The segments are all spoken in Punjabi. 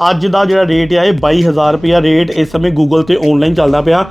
ਅੱਜ ਦਾ ਜਿਹੜਾ ਰੇਟ ਆ ਇਹ 22000 ਰੁਪਿਆ ਰੇਟ ਇਸ ਸਮੇਂ ਗੂਗਲ ਤੇ ਆਨਲਾਈਨ ਚੱਲਦਾ ਪਿਆ।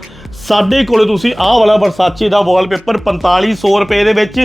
ਸਾਡੇ ਕੋਲੇ ਤੁਸੀਂ ਆਹ ਵਾਲਾ ਵਰਸਾਚੇ ਦਾ ਵਾਲਪੇਪਰ 4500 ਰੁਪਏ ਦੇ ਵਿੱਚ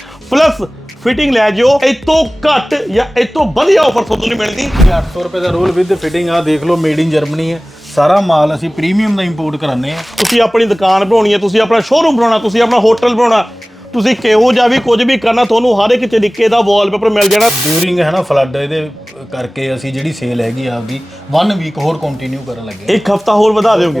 ਪਲੱਸ ਫਿਟਿੰਗ ਲੈ ਜਿਓ। ਇਹ ਤੋਂ ਘੱਟ ਜਾਂ ਇਹ ਤੋਂ ਵਧੀਆ ਆਫਰ ਤੁਹਾਨੂੰ ਨਹੀਂ ਮਿਲਦੀ। 800 ਰੁਪਏ ਦਾ ਰੋਲ ਵਿਦ ਫਿਟਿੰਗ ਆ ਦੇਖ ਲਓ ਮੇਡ ਇਨ ਜਰਮਨੀ ਹੈ। ਸਾਰਾ ਮਾਲ ਅਸੀਂ ਪ੍ਰੀਮੀਅਮ ਦਾ ਇੰਪੋਰਟ ਕਰਾਨੇ ਆ ਤੁਸੀਂ ਆਪਣੀ ਦੁਕਾਨ ਬਣਾਉਣੀ ਹੈ ਤੁਸੀਂ ਆਪਣਾ ਸ਼ੋਰੂਮ ਬਣਾਉਣਾ ਤੁਸੀਂ ਆਪਣਾ ਹੋਟਲ ਬਣਾਉਣਾ ਤੁਸੀਂ ਕਿਹੋ ਜਿਹਾ ਵੀ ਕੁਝ ਵੀ ਕਰਨਾ ਤੁਹਾਨੂੰ ਹਰ ਇੱਕ ਤਰੀਕੇ ਦਾ ਵਾਲਪੇਪਰ ਮਿਲ ਜਾਣਾ। ਡਿਊਰਿੰਗ ਹੈ ਨਾ ਫਲੱਡ ਇਹਦੇ ਕਰਕੇ ਅਸੀਂ ਜਿਹੜੀ ਸੇਲ ਹੈਗੀ ਆ ਆਪਦੀ 1 ਵੀਕ ਹੋਰ ਕੰਟੀਨਿਊ ਕਰਨ ਲੱਗੇ। ਇੱਕ ਹਫਤਾ ਹੋਰ ਵਧਾ ਦਿਓਗੇ?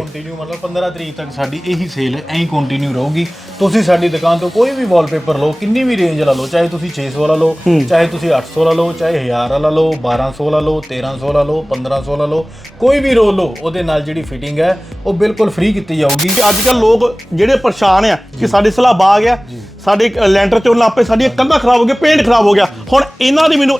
ਕੰਟੀਨਿਊ ਮਤਲਬ 15 ਤਰੀਕ ਤੱਕ ਸਾਡੀ ਇਹੀ ਸੇਲ ਐਂ ਕੰਟੀਨਿਊ ਰਹੂਗੀ। ਤੁਸੀਂ ਸਾਡੀ ਦੁਕਾਨ ਤੋਂ ਕੋਈ ਵੀ ਵਾਲਪੇਪਰ ਲਓ ਕਿੰਨੀ ਵੀ ਰੇਂਜ ਲਾ ਲਓ ਚਾਹੇ ਤੁਸੀਂ 600 ਵਾਲਾ ਲਓ ਚਾਹੇ ਤੁਸੀਂ 800 ਵਾਲਾ ਲਓ ਚਾਹੇ 1000 ਵਾਲਾ ਲਓ 1200 ਵਾਲਾ ਲਓ 1300 ਵਾਲਾ ਲਓ 1500 ਵਾਲਾ ਲਓ ਕੋਈ ਵੀ ਰੋਲ ਲਓ ਉਹਦੇ ਨਾਲ ਜਿਹੜੀ ਫਿਟਿੰਗ ਹੈ ਉਹ ਬਿਲਕੁਲ ਫ੍ਰੀ ਕੀਤੀ ਜਾਊਗੀ। ਕਿ ਅੱਜ ਕੱਲ ਲੋਕ ਜਿਹੜੇ ਪਰੇਸ਼ਾਨ ਆ ਕਿ ਸਾਡੀ ਸਲਾਬ ਆ ਗਿਆ ਸਾਡੇ ਲੈਂਟਰ ਚੋਂ ਲਾਪੇ ਸਾਡੀਆਂ ਕੰਧਾਂ ਖਰਾਬ ਹੋ ਗਈਆਂ ਪੇਂਟ ਖਰਾਬ ਹੋ ਗਿਆ। ਹੁਣ ਇਹਨਾਂ ਦੀ ਮੈਨੂੰ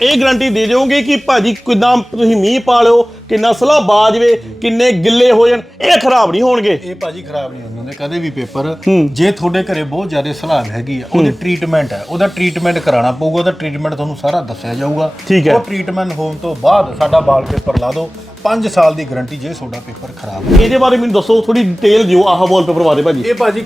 ਇਹ ਗਾਰੰਟੀ ਦੇ ਦਿਓਗੇ ਕਿ ਭਾਜੀ ਕਿਦਾਂ ਤੁਸੀਂ ਮੀਂਹ ਪਾ ਲਿਓ ਕਿੰਨਾ ਸਲਾਬ ਆ ਜਾਵੇ ਕਿੰਨੇ ਗਿੱਲੇ ਹੋ ਜਾਣ ਇਹ ਖਰਾਬ ਨਹੀਂ ਹੋਣਗੇ। ਇਹ ਭਾਜੀ ਖਰਾਬ ਨਹੀਂ ਹੁੰਦੇ ਕਦੇ ਵੀ ਪੇਪਰ ਜੇ ਤੁਹਾਡੇ ਘਰੇ ਬਹੁਤ ਜ਼ਿਆਦਾ ਸਲਾਬ ਹੈਗੀ ਆ ਉਹਦੀ ਟ੍ਰੀਟਮੈਂਟ ਹੈ ਉਹਦਾ ਟ੍ਰੀਟਮੈਂਟ ਕਰਾਉਣਾ ਪਊਗਾ ਉਹਦਾ ਟ੍ਰੀਟਮੈਂਟ ਤੁਹਾਨੂੰ ਸਾਰਾ ਦੱਸਿਆ ਜਾਊਗਾ। ਉਹ ਟ੍ਰੀਟਮੈਂਟ ਹੋਣ ਤੋਂ ਬਾਅਦ ਸਾਡਾ ਵਾਲ ਪੇਪਰ ਲਾ ਦਿਓ 5 ਸਾਲ ਦੀ ਗਾਰੰਟੀ ਜੇ ਤੁਹਾਡਾ ਪੇਪਰ ਖਰਾਬ ਹੋ ਇਹਦੇ ਬਾਰੇ ਮੈਨੂੰ ਦੱਸੋ ਥੋੜੀ ਡਿਟੇਲ ਦਿਓ ਆਹ ਵਾਲਪੇਪਰ ਬਾਰੇ ਭਾਜੀ। ਇਹ ਭਾਜੀ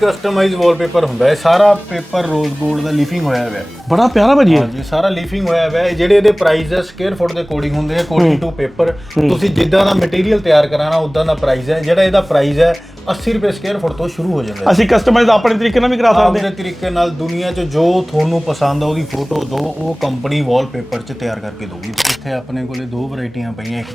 ਕਸਟਮਾਈਜ਼ ਵਾਲਪੇਪਰ ਹੁੰਦਾ ਹੈ। ਸਾਰਾ ਪੇਪਰ ਰੋਜ਼ ਗੋਲਡ ਦਾ ਲੀਫਿੰਗ ਹੋਇਆ ਹੋਇਆ ਹੈ। ਬੜਾ ਪਿਆਰਾ ਭਾਜੀ ਇਹ। ਹਾਂਜੀ ਸਾਰਾ ਲੀਫਿੰਗ ਹੋਇਆ ਹੋਇਆ ਹੈ। ਜਿਹੜੇ ਇਹਦੇ ਪ੍ਰਾਈਸ ਹੈ ਸਕੁਅਰ ਫੁੱਟ ਦੇ ਅਕੋਰਡਿੰਗ ਹੁੰਦੇ ਆ ਅਕੋਰਡਿੰਗ ਟੂ ਪੇਪਰ ਤੁਸੀਂ ਜਿੱਦਾਂ ਦਾ ਮਟੀਰੀਅਲ ਤਿਆਰ ਕਰਾਣਾ ਉਦਾਂ ਦਾ ਪ੍ਰਾਈਸ ਹੈ। ਜਿਹੜਾ ਇਹਦਾ ਪ੍ਰਾਈਸ ਹੈ 80 ਰੁਪਏ ਸਕੁਅਰ ਫੁੱਟ ਤੋਂ ਸ਼ੁਰੂ ਹੋ ਜਾਂਦਾ ਹੈ। ਅਸੀਂ ਕਸਟਮਾਈਜ਼ ਆਪਣੇ ਤਰੀਕੇ ਨਾਲ ਵੀ ਕਰਾ ਸਕਦੇ ਆਪਣੇ ਤਰੀਕੇ ਨਾਲ ਦੁਨੀਆ 'ਚ ਜੋ ਤੁਹਾਨੂੰ ਪਸੰਦ ਆ ਉਹਦੀ ਫੋਟੋ ਦਿਓ। ਉਹ ਕੰਪਨੀ ਵਾਲਪੇਪਰ 'ਚ ਤਿਆਰ ਕਰਕੇ ਦਊਗੀ ਇੱਥੇ ਆਪਣੇ ਕੋਲੇ ਦੋ ਵੈਰਾਈਟੀਆਂ ਪਈਆਂ। ਇੱਕ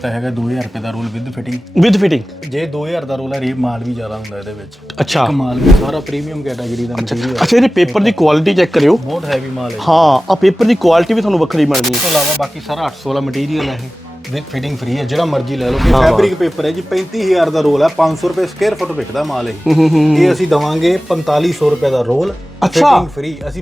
ਤਾਂ ਹੈਗਾ 2000 ਰੁਪਏ ਦਾ roll with fitting with fitting ਜੇ 2000 ਦਾ ਰੋਲ ਹੈ ਰੇਪ ਮਾਲ ਵੀ ਜ਼ਿਆਦਾ ਹੁੰਦਾ ਇਹਦੇ ਵਿੱਚ। ਅੱਛਾ। ਇੱਕ ਮਾਲ ਵੀ ਸਾਰਾ ਪ੍ਰੀਮੀਅਮ ਕੈਟਾਗਰੀ ਦਾ ਮਟੀਰੀਅਲ ਅੱਛਾ ਇਹਦੇ ਪੇਪਰ ਦੀ ਕੁਆਲਿਟੀ ਚੈੱਕ ਕਰਿਓ। ਬਹੁਤ ਹੈਵੀ ਮਾਲ ਹੈ। ਹਾਂ ਆ ਪੇਪਰ ਦੀ ਕੁਆਲਿਟੀ ਵੀ ਤੁਹਾਨੂੰ ਵੱਖਰੀ ਮਿਲਣੀ ਹੈ। ਇਸ ਤੋਂ ਇਲਾਵਾ ਬਾਕੀ ਸਾਰਾ 800 ਵਾਲਾ ਮਟੀਰੀਅਲ ਹੈ ਇਹ। ਫਿਟਿੰਗ ਫ੍ਰੀ ਹੈ ਜਿਹੜਾ ਮਰਜ਼ੀ ਲੈ ਲਓ। ਇਹ ਫੈਬਰਿਕ ਪੇਪਰ ਹੈ ਜੀ 35000 ਦਾ ਰੋਲ ਹੈ 500 ਰੁਪਏ ਸਕੁਅਰ ਫੁੱਟ ਵਿਕਦਾ ਮਾਲ ਇਹ। ਇਹ ਅਸੀਂ ਦਵਾਂਗੇ 4500 ਰੁਪਏ ਦਾ ਰੋਲ। ਫਿਟਿੰਗ ਫ੍ਰੀ ਅਸੀਂ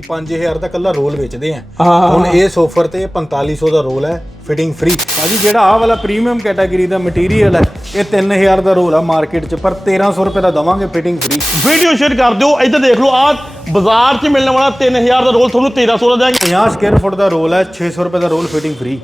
5000 ਦਾ ਕੱਲਾ ਰੋਲ ਵੇਚਦੇ ਹਾਂ। ਹੁਣ ਇਹ ਆਫਰ ਤੇ 4500 ਦਾ ਰੋਲ ਹੈ ਫਿਟਿੰਗ ਫ੍ਰੀ ਭਾਜੀ ਜਿਹੜਾ ਆਹ ਵਾਲਾ ਪ੍ਰੀਮੀਅਮ ਕੈਟਾਗਰੀ ਦਾ ਮਟੀਰੀਅਲ ਹੈ ਇਹ 3000 ਦਾ ਰੋਲ ਆ ਮਾਰਕੀਟ 'ਚ ਪਰ 1300 ਰੁਪਏ ਦਾ ਦਵਾਂਗੇ ਫਿਟਿੰਗ ਫ੍ਰੀ ਵੀਡੀਓ ਸ਼ੇਅਰ ਕਰ ਦਿਓ ਇੱਧਰ ਦੇਖ ਲਓ ਆ ਬਾਜ਼ਾਰ 'ਚ ਮਿਲਣ ਵਾਲਾ 3000 ਦਾ ਰੋਲ ਤੁਹਾਨੂੰ 1300 ਦਾ ਦੇਣਗੇ 50 ਸਕੁਅਰ ਫੁੱਟ ਦਾ ਰੋਲ ਹੈ 600 ਰੁਪਏ ਦਾ roll fitting free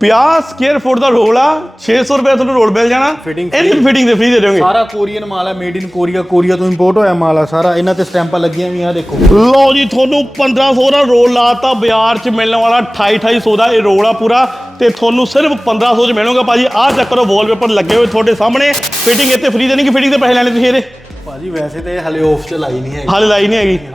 50 square foot ਦਾ ਰੋਲ ਆ 600 ਰੁਪਏ ਤੁਹਾਨੂੰ ਰੋਲ ਮਿਲ ਜਾਣਾ। Fitting ਇਹਦੀ ਫਿਟਿੰਗ ਦੇ ਫ੍ਰੀ ਦੇ ਦੇਵਾਂਗੇ ਸਾਰਾ ਕੋਰੀਅਨ ਮਾਲ ਹੈ ਮੇਡ ਇਨ ਕੋਰੀਆ ਕੋਰੀਆ ਤੋਂ ਇੰਪੋਰਟ ਹੋਇਆ ਮਾਲ ਆ ਸਾਰਾ। ਇਹਨਾਂ ਤੇ ਸਟੈਂਪਾਂ ਲੱਗੀਆਂ ਵੀ ਆ ਦੇਖੋ। ਲਓ ਜੀ ਤੁਹਾਨੂੰ 1500 ਦਾ ਰੋਲ ਲਾਤਾ ਬਾਜ਼ਾਰ 'ਚ ਮਿਲਣ ਵਾਲਾ 28 2800 ਦਾ ਇਹ ਰੋਲ ਆ ਪੂਰਾ। ਤੇ ਤੁਹਾਨੂੰ ਸਿਰਫ 1500 ਚ ਮਿਲੂਗਾ ਭਾਜੀ। ਆਹ ਚੱਕਰੋ ਵਾਲਪੇਪਰ ਲੱਗੇ ਹੋਏ ਤੁਹਾਡੇ ਸਾਹਮਣੇ। ਫਿਟਿੰਗ ਇੱਥੇ ਫ੍ਰੀ ਦੇਣੀ ਕਿ ਫਿਟਿੰਗ ਦੇ ਪੈਸੇ ਲੈਣੇ ਤੁਸੀਂ ਇਹਦੇ? ਭਾਜੀ ਵੈਸੇ ਤੇ ਹਲੇ ਆਫ ਚ ਲਾਈ ਨਹੀਂ ਹੈਗੀ। ਹਾਲੇ ਲਾਈ ਨਹੀਂ ਹੈਗੀ।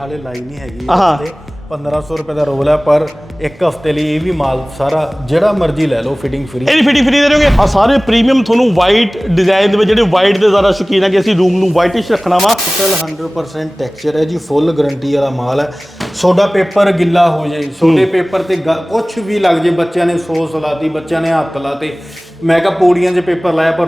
ਹਾਲੇ ਲਾਈ ਨਹੀਂ ਹੈਗੀ। ਆਹਾ। ਤੇ 1500 ਰੁਪਏ ਦਾ ਰੋਲ ਹੈ ਪਰ ਇੱਕ ਹਫ਼ਤੇ ਲਈ ਇਹ ਵੀ ਮਾਲ ਸਾਰਾ ਜਿਹੜਾ ਮਰਜ਼ੀ ਲੈ ਲਓ ਫਿਟਿੰਗ ਫ੍ਰੀ ਇਹਦੀ ਫਿਟਿੰਗ ਫ੍ਰੀ ਦੇ ਦੋਗੇ ਆ ਸਾਰੇ ਪ੍ਰੀਮੀਅਮ ਤੁਹਾਨੂੰ ਵਾਈਟ ਡਿਜ਼ਾਈਨ ਦੇ ਵਿੱਚ ਜਿਹੜੇ ਵਾਈਟ ਦੇ ਜ਼ਿਆਦਾ ਸ਼ੌਕੀਨ ਆ ਕਿ ਅਸੀਂ ਰੂਮ ਨੂੰ ਵਾਈਟਿਸ਼ ਰੱਖਣਾ ਵਾ। ਟੋਟਲ 100% ਟੈਕਸਚਰ ਹੈ ਜੀ ਫੁੱਲ ਗਾਰੰਟੀ ਵਾਲਾ ਮਾਲ ਹੈ। ਸੋਡਾ ਪੇਪਰ ਗਿੱਲਾ ਹੋ ਜਾਏ ਸੋਡੇ ਪੇਪਰ ਤੇ ਕੁਝ ਵੀ ਲੱਗ ਜੇ ਬੱਚਿਆਂ ਨੇ ਸੋਸ ਲਾਤੀ ਬੱਚਿਆਂ ਨੇ ਹੱਥ ਲਾਤੇ। ਮੈਂ ਕਿਹਾ ਪੌੜੀਆਂ 'ਚ ਪੇਪਰ ਲਾਇਆ ਪਰ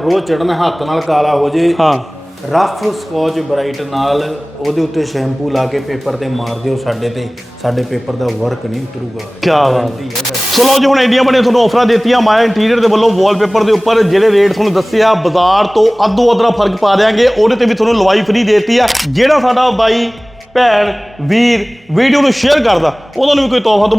ਰੋਜ਼ ਚੜਨਾ ਹੱਥ ਨਾਲ ਕਾਲਾ ਹੋ ਜੇ ਹਾਂ। ਰਫ ਸਕotch ਬ੍ਰਾਈਟ ਨਾਲ ਉਹਦੇ ਉੱਤੇ ਸ਼ੈਂਪੂ ਲਾ ਕੇ ਪੇਪਰ ਤੇ ਮਾਰ ਦਿਓ ਸਾਡੇ ਤੇ। ਸਾਡੇ ਪੇਪਰ ਦਾ ਵਰਕ ਨਹੀਂ ਉਤਰੂਗਾ। ਕੀ ਬਾਤ। ਹੈ। ਸੋ ਲਓ ਜੀ ਹੁਣ ਇੰਡੀਆ ਬਣੇ ਤੁਹਾਨੂੰ ਆਫਰਾਂ ਦਿੱਤੀਆਂ। ਮਾਇਆ ਇੰਟੀਰੀਅਰ ਦੇ ਵੱਲੋਂ ਵਾਲਪੇਪਰ ਦੇ ਉੱਪਰ ਜਿਹੜੇ ਰੇਟ ਤੁਹਾਨੂੰ ਦੱਸਿਆ ਬਾਜ਼ਾਰ ਤੋਂ ਅੱਧੋ ਅਧਰਾ ਫ਼ਰਕ ਪਾ ਦਿਆਂਗੇ। ਉਹਦੇ ਤੇ ਵੀ ਤੁਹਾਨੂੰ ਲਵਾਈ ਫ੍ਰੀ ਦੇਤੀ ਆ। ਜਿਹੜਾ ਸਾਡਾ ਬਾਈ ਭੈਣ ਵੀਰ ਵੀਡੀਓ ਨੂੰ ਸ਼ੇਅਰ ਕਰਦਾ ਉਹਨਾਂ ਨੂੰ ਵੀ ਕੋਈ ਤੋਹਫਾ ਤੋਂ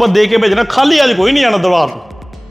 ਬਾਅਦ ਦੇ ਕੇ ਭੇਜਣਾ। ਖਾਲੀ ਅੱਜ ਕੋਈ ਨਹੀਂ ਜਾਣਾ ਦਰਬਾਰ ਤੋਂ।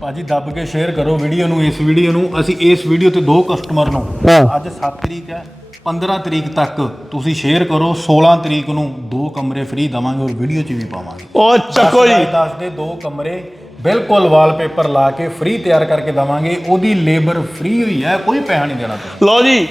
ਭਾਜੀ ਦੱਬ ਕੇ ਸ਼ੇਅਰ ਕਰੋ ਵੀਡੀਓ ਨੂੰ ਇਸ ਵੀਡੀਓ ਨੂੰ। ਅਸੀਂ ਇਸ ਵੀਡੀਓ ਤੇ ਦੋ ਕਸਟਮਰ ਨੂੰ। ਅੱਜ 7 ਤਰੀਕ ਹੈ। 15 ਤਰੀਕ ਤੱਕ ਤੁਸੀਂ ਸ਼ੇਅਰ ਕਰੋ 16 ਤਰੀਕ ਨੂੰ ਦੋ ਕਮਰੇ ਫ੍ਰੀ ਦਵਾਂਗੇ ਔਰ ਵੀਡੀਓ 'ਚ ਵੀ ਪਾਵਾਂਗੇ। ਉਹ ਚੱਕੋ ਜੀ। 10 ਦੇ ਦੋ ਕਮਰੇ ਬਿਲਕੁਲ ਵਾਲਪੇਪਰ ਲਾ ਕੇ ਫ੍ਰੀ ਤਿਆਰ ਕਰਕੇ ਦਵਾਂਗੇ। ਉਹਦੀ ਲੇਬਰ ਫ੍ਰੀ ਹੋਈ ਹੈ ਕੋਈ ਪੈਸਾ ਨਹੀਂ ਦੇਣਾ ਤੁਸੀਂ। ਲਓ ਜੀ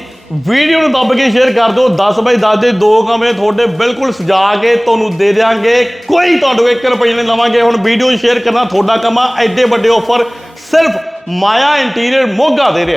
ਵੀਡੀਓ ਨੂੰ ਦੱਬ ਕੇ ਸ਼ੇਅਰ ਕਰ ਦਿਓ। 10 ਬਾਈ 10 ਦੇ ਦੋ ਕਮਰੇ ਤੁਹਾਡੇ ਬਿਲਕੁਲ ਸਜਾ ਕੇ ਤੁਹਾਨੂੰ ਦੇ ਦਿਆਂਗੇ। ਕੋਈ ਤੁਹਾਡੇ ਕੋਲ 1 ਰੁਪਏ ਨਹੀਂ ਲਵਾਂਗੇ ਹੁਣ ਵੀਡੀਓ ਸ਼ੇਅਰ ਕਰਨਾ ਤੁਹਾਡਾ ਕੰਮ ਆ ਐਡੇ ਵੱਡੇ ਆਫਰ ਸਿਰਫ ਮਾਇਆ ਇੰਟੀਰੀਅਰ ਮੋਗਾ ਦੇ ਰਿਹਾ।